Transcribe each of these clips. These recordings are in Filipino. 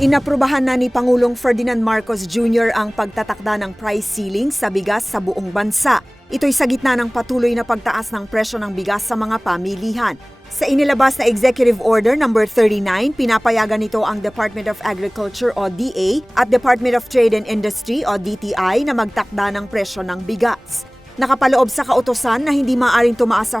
Inaprubahan na ni Pangulong Ferdinand Marcos Jr. ang pagtatakda ng price ceiling sa bigas sa buong bansa. Ito'y sa gitna ng patuloy na pagtaas ng presyo ng bigas sa mga pamilihan. Sa inilabas na Executive Order No. 39, pinapayagan nito ang Department of Agriculture o DA at Department of Trade and Industry o DTI na magtakda ng presyo ng bigas. Nakapaloob sa kautosan na hindi maaaring tumaas sa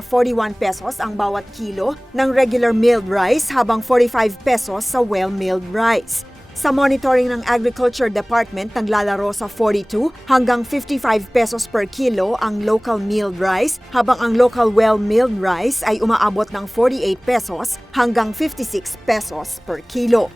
41 pesos ang bawat kilo ng regular milled rice habang 45 pesos sa well-milled rice. Sa monitoring ng Agriculture Department, naglalaro sa 42 hanggang 55 pesos per kilo ang local milled rice habang ang local well-milled rice ay umaabot ng 48 pesos hanggang 56 pesos per kilo.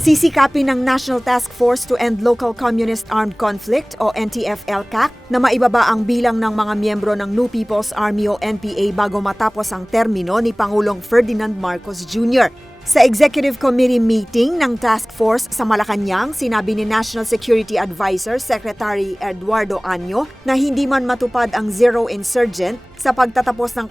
Sisikapin ng National Task Force to End Local Communist Armed Conflict o NTF-LCAC na maibaba ang bilang ng mga miyembro ng New People's Army o NPA bago matapos ang termino ni Pangulong Ferdinand Marcos Jr. Sa Executive Committee meeting ng Task Force sa Malacanang, sinabi ni National Security Advisor Secretary Eduardo Anyo na hindi man matupad ang zero insurgent sa pagtatapos ng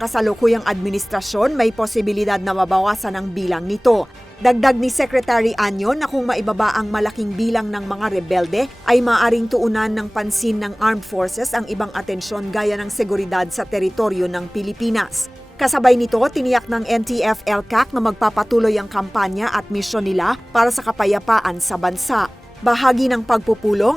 kasalukuyang administrasyon, may posibilidad na mabawasan ang bilang nito. Dagdag ni Secretary Anyo na kung maibaba ang malaking bilang ng mga rebelde ay maaring tuunan ng pansin ng armed forces ang ibang atensyon gaya ng seguridad sa teritoryo ng Pilipinas. Kasabay nito, tiniyak ng NTF-LCAC na magpapatuloy ang kampanya at misyon nila para sa kapayapaan sa bansa. Bahagi ng pagpupulong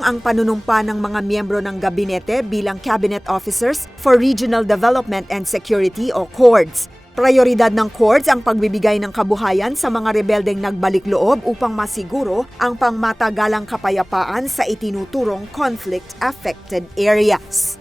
ang panunumpa ng mga miyembro ng gabinete bilang Cabinet Officers for Regional Development and Security o CORDS. Prioridad ng CORDS ang pagbibigay ng kabuhayan sa mga rebeldeng nagbalik loob upang masiguro ang pangmatagalang kapayapaan sa itinuturong conflict-affected areas.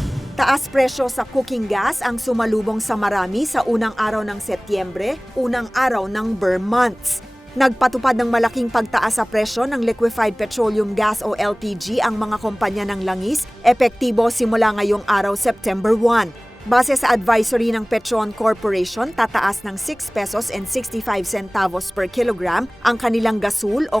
Taas presyo sa cooking gas ang sumalubong sa marami sa unang araw ng Setyembre, unang araw ng Burr months. Nagpatupad ng malaking pagtaas sa presyo ng liquefied petroleum gas o LPG ang mga kumpanya ng langis, epektibo simula ngayong araw September 1. Base sa advisory ng Petron Corporation, tataas ng 6 pesos and 65 centavos per kilogram ang kanilang gasul o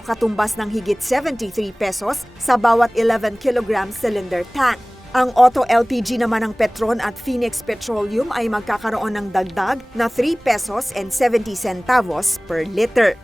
katumbas ng higit 73 pesos sa bawat 11 kilogram cylinder tank. Ang Auto LPG naman ng Petron at Phoenix Petroleum ay magkakaroon ng dagdag na 3 pesos and 70 centavos per liter.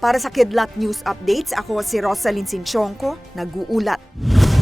Para sa Kidlat News Updates, ako si Rosalyn Sinchonko, nag-uulat.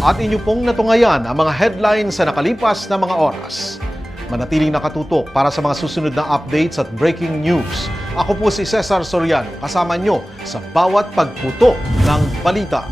At inyo pong natungayan ang mga headlines sa nakalipas na mga oras. Manatiling nakatutok para sa mga susunod na updates at breaking news. Ako po si Cesar Soriano, kasama nyo sa bawat pagputo ng balita.